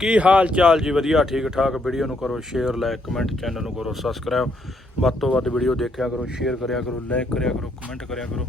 ਕੀ ਹਾਲ ਚਾਲ ਜੀ? ਵਧੀਆ, ਠੀਕ, ਠਾਕ। ਵੀਡੀਓ ਨੂੰ ਕਰੋ ਸ਼ੇਅਰ ਲਾਈਕ ਕਮੈਂਟ ਚੈਨਲ ਨੂੰ ਕਰੋ ਸਬਸਕ੍ਰਾਈਬ ਵੱਧ ਤੋਂ ਵੱਧ ਵੀਡੀਓ ਦੇਖਿਆ ਕਰੋ ਸ਼ੇਅਰ ਕਰਿਆ ਕਰੋ ਲਾਈਕ ਕਰਿਆ ਕਰੋ ਕਮੈਂਟ ਕਰਿਆ ਕਰੋ।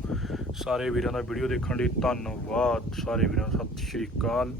ਸਾਰੇ ਵੀਰਾਂ ਦਾ ਵੀਡੀਓ ਦੇਖਣ ਲਈ ਧੰਨਵਾਦ। ਸਾਰੇ ਵੀਰਾਂ ਸਤਿ ਸ਼੍ਰੀ ਅਕਾਲ।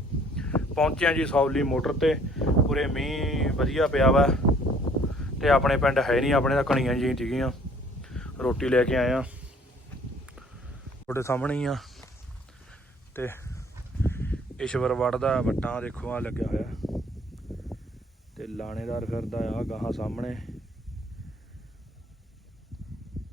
ਪਹੁੰਚਿਆ ਜੀ ਸੌਲੀ ਮੋਟਰ ਤੇ। ਪੂਰੇ ਮੀਂਹ ਵਧੀਆ ਪਿਆ ਵਾ। ਤੇ ਆਪਣੇ ਪਿੰਡ ਹੈ ਨਹੀਂ, ਆਪਣੇ ਤਾਂ ਕਣੀਆਂ ਜੀ ਸੀਗੀਆਂ। ਰੋਟੀ ਲੈ ਕੇ ਆਇਆ ਤੁਹਾਡੇ ਸਾਹਮਣੇ ਹੀ ਆ। ਤੇ ਈਸ਼ਵਰ ਵੜਦਾ ਵੱਟਾਂ ਦੇਖੋ ਆ ਲੱਗਿਆ ਹੋਇਆ। ਲਾਣੇਦਾਰ ਫਿਰਦਾ ਆ ਗਾਹਾਂ ਸਾਹਮਣੇ।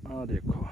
ਆ ਦੇਖੋ।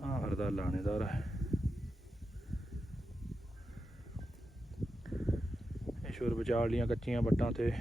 ਆ ਫਿਰਦਾ ਲਾਣੇਦਾਰ। ਈਸ਼ਵਰ ਵਿਚਾਰ ਲੀਆਂ ਕੱਚੀਆਂ ਵੱਟਾਂ ਤੇ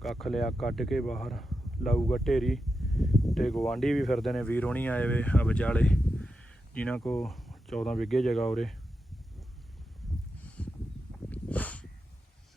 ਕੱਖ ਲਿਆ ਕੱਢ ਕੇ ਬਾਹਰ ਲਾਊਗਾ ਢੇਰੀ ਤੇ ਗਵਾਂਢੀ ਵੀ ਫਿਰਦੇ ਨੇ, ਵੀਰ ਹੋਣੀ ਆਏ ਵੇ ਆ ਵਿਚਾਲੇ, ਜਿਨ੍ਹਾਂ ਕੋ 14 ਵਿਗੇ ਜਗ੍ਹਾ ਉਰੇ।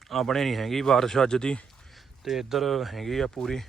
ਆਪਣੇ ਨਹੀਂ ਹੈਗੀ ਬਾਰਿਸ਼ ਅੱਜ ਦੀ ਤੇ ਇੱਧਰ ਹੈਗੀ ਆ ਪੂਰੀ।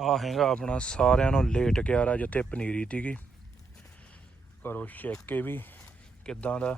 ਆ ਹੈਗਾ ਆਪਣਾ ਸਾਰਿਆਂ ਨੂੰ ਲੇਟ ਕਿਆਰਾ ਜਿੱਥੇ ਪਨੀਰੀ ਤੀਗੀ ਕਰੋ ਚੈੱਕ ਇਹ ਵੀ ਕਿੱਦਾਂ ਦਾ।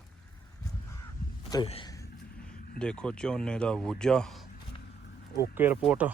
ਤੇ ਦੇਖੋ ਝੋਨੇ ਦਾ ਬੂਝਾ। ਓਕੇ ਰਿਪੋਰਟ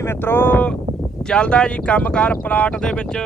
ਜੀ ਮਿੱਤਰੋ, ਚੱਲਦਾ ਜੀ ਕੰਮਕਾਰ ਪਲਾਟ ਦੇ ਵਿੱਚ,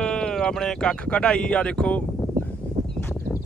ਆਪਣੇ ਕੱਖ ਕਢਾਈ ਆ ਦੇਖੋ।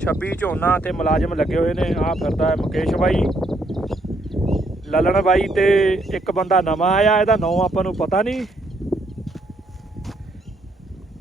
26 ਝੋਨਾ ਤੇ ਮੁਲਾਜ਼ਮ ਲੱਗੇ ਹੋਏ ਨੇ ਆ ਫਿਰਦਾ ਹੈ ਮੁਕੇਸ਼ ਬਾਈ। ਲਲਣ ਬਾਈ ਤੇ ਇੱਕ ਬੰਦਾ ਨਵਾਂ ਆਇਆ, ਇਹਦਾ ਨਾਂ ਆਪਾਂ ਨੂੰ ਪਤਾ ਨਹੀਂ।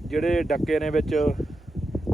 ਜਿਹੜੇ ਡੱਕੇ ਨੇ ਵਿੱਚ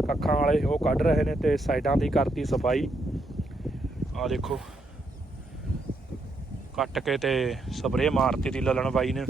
ਕੱਖਾਂ ਵਾਲੇ, ਉਹ ਕੱਢ ਰਹੇ ਨੇ ਤੇ ਸਾਈਡਾਂ ਦੀ ਕਰਤੀ ਸਫ਼ਾਈ। ਆ ਦੇਖੋ। ਕੱਟ ਕੇ ਤੇ ਸਪਰੇਅ ਮਾਰਤੀ ਤੀ ਲਲਣ ਬਾਈ ਨੇ।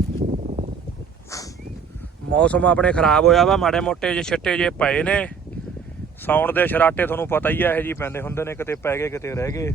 ਮੌਸਮ ਆਪਣੇ ਖਰਾਬ ਹੋਇਆ ਵਾ, ਮਾੜੇ ਮੋਟੇ ਜਿਹੇ ਛਿੱਟੇ ਜੇ ਪਏ ਨੇ। ਸੌਣ ਦੇ ਸ਼ਰਾਟੇ ਤੁਹਾਨੂੰ ਪਤਾ ਹੀ ਆ, ਇਹ ਜੀ ਪੈਂਦੇ ਹੁੰਦੇ ਨੇ, ਕਿਤੇ ਪੈ ਗਏ, ਕਿਤੇ ਰਹਿ ਗਏ।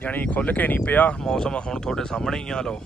ਜਾਣੀ ਖੁੱਲ ਕੇ ਨਹੀਂ ਪਿਆ, ਮੌਸਮ ਹੁਣ ਤੁਹਾਡੇ ਸਾਹਮਣੇ ਹੀ ਆ, ਲਓ।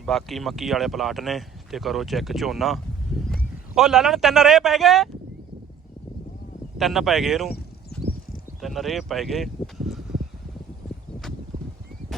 ਬਾਕੀ ਮੱਕੀ ਵਾਲੇ ਪਲਾਟ ਨੇ, ਤੇ ਕਰੋ ਚੈੱਕ ਝੋਨਾ। ਉਹ ਲਲਣ, ਤਿੰਨ ਰੇ ਪੈ ਗਏ? ਤਿੰਨ ਪੈ ਗਏ ਇਹਨੂੰ। ਤਿੰਨ ਰੇ ਪੈ ਗਏ।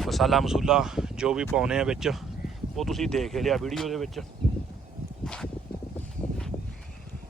ਮਸਾਲਾ ਮਸੂਲਾ ਜੋ ਵੀ ਪਾਉਨੇ ਆ ਵਿੱਚ। ਉਹ ਤੁਸੀਂ ਦੇਖ ਲਿਆ ਵੀਡੀਓ ਦੇ ਵਿੱਚ।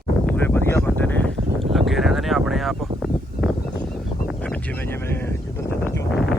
ਪੂਰੇ ਵਧੀਆ ਬੰਦੇ ਨੇ, ਲੱਗੇ ਰਹਿੰਦੇ ਨੇ ਆਪਣੇ ਆਪ। ਜਿਵੇਂ ਜਿਵੇਂ ਜਿੱਧਰ ਜਿੱਧਰ ਝੋਨਾ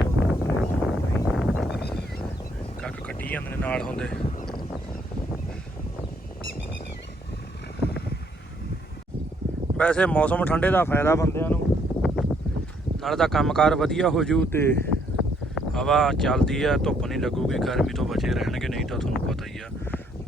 ਕੱਕ ਕੱਢੀ ਜਾਂਦੇ ਨੇ ਨਾਲ ਹੁੰਦੇ। ਵੈਸੇ ਮੌਸਮ ਠੰਡੇ ਦਾ ਫਾਇਦਾ ਬੰਦਿਆਂ ਨੂੰ। ਨਾਲੇ ਤਾਂ ਕੰਮਕਾਰ ਵਧੀਆ ਹੋ ਜੂ ਤੇ ਹਵਾ ਚੱਲਦੀ ਆ, ਧੁੱਪ ਨਹੀਂ ਲੱਗੂਗੀ, ਗਰਮੀ ਤੋਂ ਬਚੇ ਰਹਿਣਗੇ, ਨਹੀਂ ਤਾਂ ਤੁਹਾਨੂੰ ਪਤਾ ਹੀ ਆ।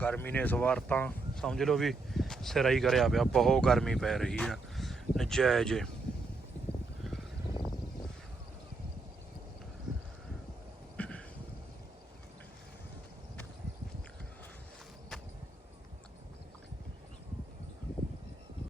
ਗਰਮੀ ਨੇ ਇਸ ਵਾਰ ਤਾਂ ਸਮਝ ਲਓ ਵੀ ਸਿਰਾ ਹੀ ਕਰਿਆ ਪਿਆ, ਬਹੁਤ ਗਰਮੀ ਪੈ ਰਹੀ ਆ, ਨਜਾਇਜ਼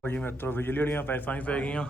ਉਹ ਜੀ ਮਿੱਤਰੋ ਬਿਜਲੀ ਵਾਲੀਆਂ ਪਾਈਪਾਂ ਹੀ ਪੈ ਗਈਆਂ।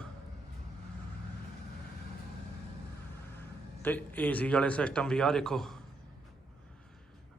ਤੇ ਏਸੀ ਵਾਲੇ ਸਿਸਟਮ ਵੀ ਆ ਦੇਖੋ।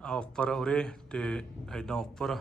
ਆ ਉੱਪਰ ਉਰੇ ਤੇ ਐਦਾਂ ਉੱਪਰ।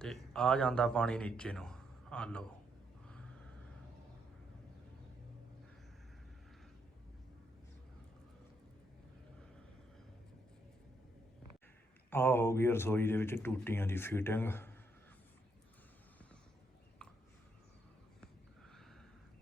ਤੇ ਆ ਜਾਂਦਾ ਪਾਣੀ ਨੀਚੇ ਨੂੰ। ਆ ਲਓ। ਆ ਹੋ ਗਈ ਰਸੋਈ ਦੇ ਵਿੱਚ ਟੂਟੀਆਂ ਦੀ ਫਿਟਿੰਗ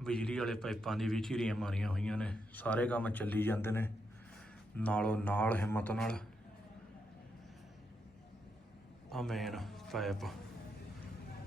ਬਿਜਲੀ ਵਾਲੇ ਪਾਈਪਾਂ ਦੀ ਵੀ ਝੀਰੀਆਂ ਮਾਰੀਆਂ ਹੋਈਆਂ ਨੇ। ਸਾਰੇ ਕੰਮ ਚੱਲੀ ਜਾਂਦੇ ਨੇ। ਨਾਲੋਂ ਨਾਲ ਹਿੰਮਤ ਨਾਲ। ਆ ਮੇਨ ਪਾਈਪ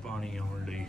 ਪਾਣੀ ਆਉਣ ਲਈ।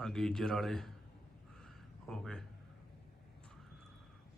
ਆ ਗੀਜਰ ਵਾਲੇ ਹੋ ਗਏ।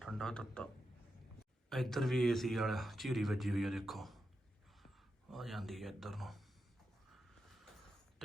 ਠੰਡਾ ਤੱਤਾ। ਇੱਧਰ ਵੀ ਏਸੀ ਵਾਲਾ ਝੀਰੀ ਵੱਜੀ ਹੋਈ ਆ ਦੇਖੋ। ਆ ਜਾਂਦੀ ਹੈ ਇੱਧਰ ਨੂੰ।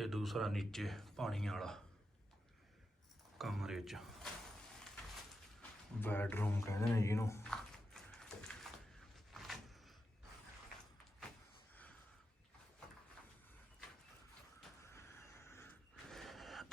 ਤੇ ਦੂਸਰਾ ਨੀਚੇ ਪਾਣੀ ਵਾਲਾ ਕਮਰੇ 'ਚ। ਬੈਡਰੂਮ ਕਹਿੰਦੇ ਨੇ ਜਿਹਨੂੰ ਇਹਨੂੰ।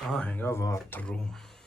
ਆ ਹੈਗਾ ਬਾਥਰੂਮ ਔਰ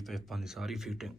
ਇਹ ਪਾਈਪਾਂ ਦੀ ਸਾਰੀ ਫਿਟਿੰਗ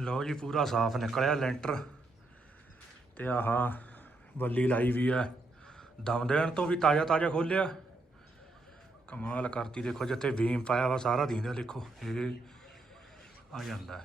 ਲਓ ਜੀ, ਪੂਰਾ ਸਾਫ਼ ਨਿਕਲਿਆ ਲੈਂਟਰ। ਤੇ ਆਹ ਬੱਲੀ ਲਾਈ ਵੀ ਹੈ। ਦਮ ਦੇਣ ਤੋਂ ਵੀ ਤਾਜ਼ਾ ਤਾਜ਼ਾ ਖੋਲਿਆ। ਕਮਾਲ ਕਰਤੀ, ਦੇਖੋ ਜਿੱਥੇ ਵੀਮ ਪਾਇਆ ਵਾ, ਸਾਰਾ ਦੀਂਦਾ ਦੇਖੋ। ਇਹ ਆ ਜਾਂਦਾ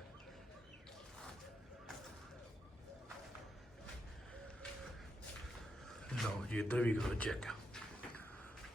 ਲਓ ਜੀ, ਇੱਧਰ ਵੀ ਕਰੋ ਚੈੱਕ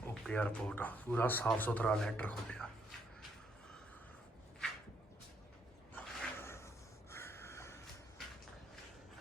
ਓਕੇ 에어ਪੋਰਟ ਪੂਰਾ ਸਾਫ਼ ਸੁਥਰਾ ਲੈਂਟਰ ਖੋਲਿਆ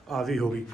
ਆ। ਵੀ ਹੋ ਗਈ।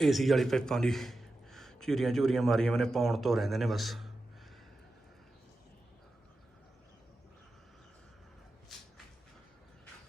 ਏਸੀ ਵਾਲੀ ਪਾਈਪਾਂ ਦੀ ਚੀਰੀਆਂ ਚੂਰੀਆਂ ਮਾਰੀਆਂ ਮੈਨੇ, ਪਾਉਣ ਤੋਂ ਰਹਿੰਦੇ ਨੇ ਬਸ।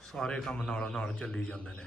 ਸਾਰੇ ਕੰਮ ਨਾਲ ਨਾਲ ਚੱਲੀ ਜਾਂਦੇ ਨੇ।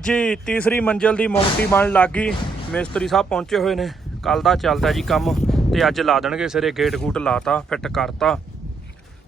ਜੀ, ਤੀਸਰੀ ਮੰਜ਼ਲ ਦੀ ਮੌਂਟੀ ਬਣ ਲੱਗ ਗਈ। ਮਿਸਤਰੀ ਸਾਹਿਬ ਪਹੁੰਚੇ ਹੋਏ ਨੇ। ਕੱਲ ਦਾ ਚੱਲਦਾ ਜੀ ਕੰਮ ਤੇ ਅੱਜ ਲਾ ਦੇਣਗੇ ਸਿਰੇ, ਗੇਟ ਗੂਟ ਲਾਤਾ, ਫਿੱਟ ਕਰਤਾ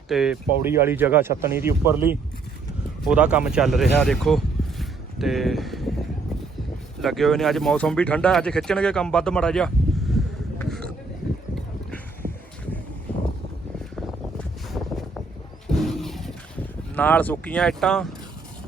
ਤੇ ਪੌੜੀ ਵਾਲੀ ਜਗ੍ਹਾ ਛੱਤਣੀ ਦੀ ਉੱਪਰਲੀ, ਉਹਦਾ ਕੰਮ ਚੱਲ ਰਿਹਾ ਦੇਖੋ ਤੇ ਲੱਗੇ ਹੋਏ ਨੇ ਅੱਜ ਮੌਸਮ ਵੀ ਠੰਡਾ, ਅੱਜ ਖਿੱਚਣਗੇ ਕੰਮ ਵੱਧ ਮੜਾ ਜਾ ਨਾਲ ਸੁੱਕੀਆਂ ਇੱਟਾਂ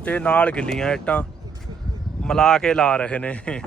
ਤੇ ਨਾਲ ਗਿੱਲੀਆਂ ਇੱਟਾਂ, ਮਿਲਾ ਕੇ ਲਾ ਰਹੇ ਨੇ।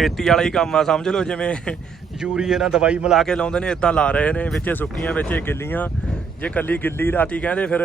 ਖੇਤੀ ਵਾਲਾ ਹੀ ਕੰਮ ਆ, ਸਮਝ ਲਓ ਜਿਵੇਂ ਯੂਰੀਏ ਨਾਲ ਦਵਾਈ ਮਿਲਾ ਕੇ ਲਾਉਂਦੇ ਨੇ, ਇਦਾਂ ਲਾ ਰਹੇ ਨੇ, ਵਿੱਚੇ ਸੁੱਕੀਆਂ, ਵਿੱਚੇ ਗਿੱਲੀਆਂ। ਜੇ ਕੱਲੀ ਗਿੱਲੀ ਰਾਤੀ ਕਹਿੰਦੇ ਫਿਰ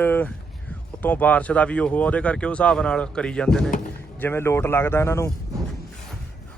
ਉਤੋਂ ਬਾਰਿਸ਼ ਦਾ ਵੀ ਉਹ ਉਹਦੇ ਕਰਕੇ ਉਹ ਹਿਸਾਬ ਨਾਲ ਕਰੀ ਜਾਂਦੇ ਨੇ, ਜਿਵੇਂ ਲੋਟ ਲੱਗਦਾ ਇਹਨਾਂ ਨੂੰ।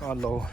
ਆ ਲਓ,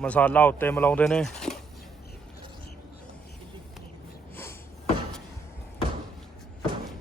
ਮਸਾਲਾ ਉੱਤੇ ਮਿਲਾਉਂਦੇ ਨੇ।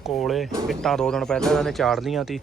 ਕੋਲੇ ਇੱਟਾਂ ਦੋ ਦਿਨ ਪਹਿਲਾਂ ਇਹਨਾਂ ਨੇ ਚਾੜ ਲੀਆਂ ਤੀ।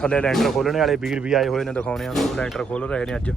ਥੱਲੇ ਲੈਂਟਰ ਖੋਲਣੇ ਵਾਲੇ ਵੀਰ ਵੀ ਆਏ ਹੋਏ ਨੇ ਦਿਖਾਉਣੇ ਆ, ਲੈਂਟਰ ਖੋਲ ਰਹੇ ਨੇ ਅੱਜ।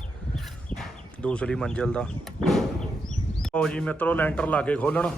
ਦੂਸਰੀ ਮੰਜ਼ਿਲ ਦਾ। ਉਹ ਜੀ ਮਿੱਤਰੋ, ਲੈਂਟਰ ਲਾਗੇ ਖੋਲਣ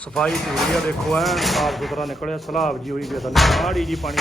ਸਫ਼ਾਈ ਪੂਰੀ ਆ, ਦੇਖੋ ਐ ਸਾਫ਼ ਸੁਥਰਾ ਨਿਕਲਿਆ, ਸਲਾਬ ਜੀ ਹੋਈ ਵੀ ਥੱਲੇ। ਮਾੜੀ ਜੀ ਪਾਣੀ।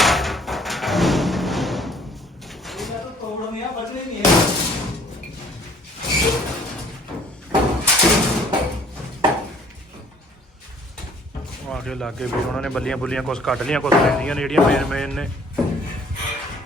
ਆ ਕੇ ਲਾਗੇ ਵੀ ਉਹਨਾਂ ਨੇ ਬੱਲੀਆਂ ਬੁੱਲੀਆਂ ਕੁਝ ਕੱਢ ਲੀਆਂ ਕੁਝ ਰਹਿੰਦੀਆਂ ਨੇ ਜਿਹੜੀਆਂ ਮੇਨ ਮੇਨ ਨੇ।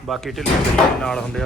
ਬਾਕੀ ਢਿੱਲੀਆਂ ਗਲੀਆਂ ਦੇ ਨਾਲ ਹੁੰਦੇ ਆ।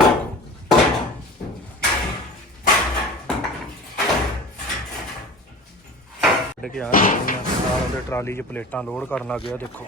ਕੱਢ ਕੇ ਆ ਗਈਆਂ ਨਾਲ ਉਹਦੇ ਟਰਾਲੀ 'ਚ ਪਲੇਟਾਂ ਲੋਡ ਕਰਨ ਲੱਗ ਗਿਆ ਦੇਖੋ।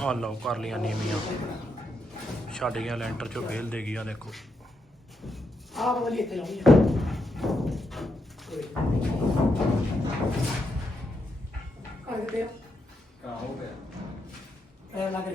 ਆ ਲਓ ਕਰ ਲੀਆਂ ਨੀਵੀਆਂ। ਛੱਡ ਗਿਆ ਲੈਂਟਰ 'ਚੋਂ ਫੇਲ ਦੇ ਗਿਆ ਦੇਖੋ। ਆਹ ਵਾਲੀ ਇੱਥੇ ਲਾਉਣੀ ਆ। ਕਾਹ ਤੇ ਕਾ ਹੋ ਗਿਆ ਪੈਰ ਲਾ ਕੇ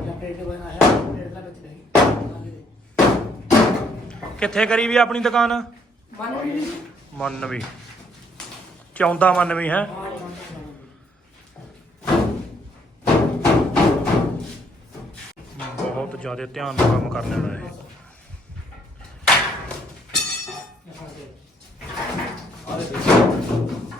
या प्लेट बना है प्लेट लगा के नहीं ਕਿੱਥੇ ਕਰੀ ਵੀ ਆਪਣੀ ਦੁਕਾਨ मान भी ਮੰਨ ਵੀ ਚਾਉਂਦਾ ਮੰਨ ਵੀ ਹੈ ਬਹੁਤ ਜ਼ਿਆਦਾ ਧਿਆਨ ਨਾਲ ਕੰਮ ਕਰਨ ਵਾਲਾ ਇਹ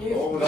ये ਉਹ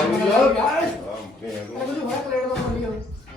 ਦੇ ਆ ਤੂੰ ਮੈਨੂੰ ਹੋਇਆ ਕਲੇਟ ਦਾ ਪਾਣੀ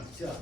ਅੱਛਾ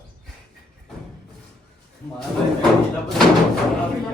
ਮਾਰਾ ਜੀ ਦਾ ਬਸ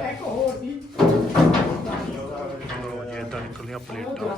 ਇੱਕ ਹੋਰ ਸੀ ਇਹ ਤਾਂ ਨਿਕਲੀਆਂ ਪਲੇਟਾਂ।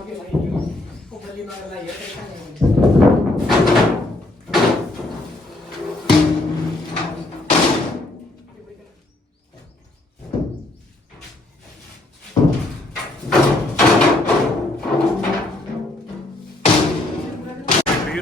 ਉਹ ਬੱਲੀ ਮਾਰ ਲਈ ਹੈ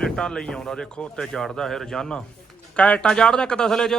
ਇੱਟਾਂ ਲਈ ਆਉਂਦਾ ਦੇਖੋ ਉੱਤੇ ਚੜਦਾ ਇਹ ਰੋਜ਼ਾਨਾ। ਇੱਟਾਂ ਚੜਦਾ ਇੱਕ ਦਸਲੇ 'ਚ?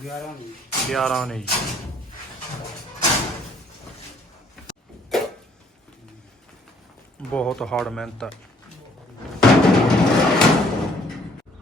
11 ਨੇ। 11 ਨੇ ਜੀ। ਬਹੁਤ ਹਾਰਡ ਮਿਹਨਤ ਹੈ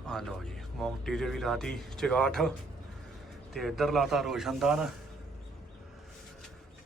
ਆ ਲਓ ਜੀ ਮੌਂਟੀ ਦੇ ਵੀ ਲਾਤੀ ਚਗਾਠ ਤੇ ਇੱਧਰ ਲਾਤਾ ਰੋਸ਼ਨਦਾਨ।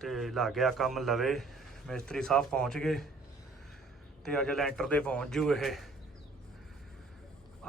ਤੇ ਲੱਗ ਗਿਆ ਕੰਮ ਲਵੇ। ਮਿਸਤਰੀ ਸਾਹਿਬ ਪਹੁੰਚ ਗਏ। ਤੇ ਅੱਜ ਲੈਂਟਰ ਤੇ ਪਹੁੰਚ ਜੂ ਇਹ।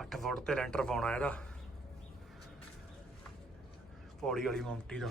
8 ਫੁੱਟ ਤੇ ਲੈਂਟਰ ਪਾਉਣਾ ਇਹਦਾ। ਪੌੜੀ ਵਾਲੀ ਮਮਟੀ ਦਾ।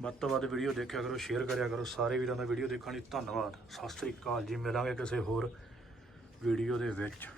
ਵੱਧ ਤੋਂ ਵੱਧ ਵੀਡੀਓ ਦੇਖਿਆ ਕਰੋ ਸ਼ੇਅਰ ਕਰਿਆ ਕਰੋ, ਸਾਰੇ ਵੀਰਾਂ ਦਾ ਵੀਡੀਓ ਦੇਖਣ ਲਈ ਧੰਨਵਾਦ। ਸਤਿ ਸ੍ਰੀ ਅਕਾਲ ਜੀ, ਮਿਲਾਂਗੇ ਕਿਸੇ ਹੋਰ ਵੀਡੀਓ ਦੇ ਵਿੱਚ।